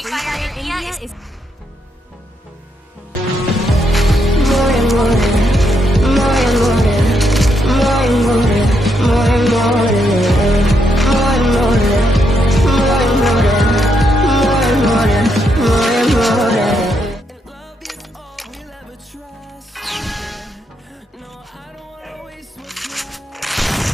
Free Fire India is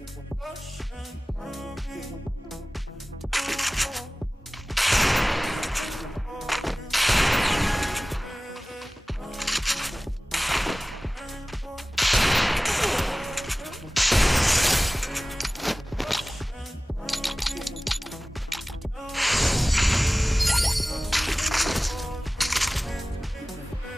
is Ocean,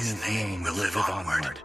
His name will live onward.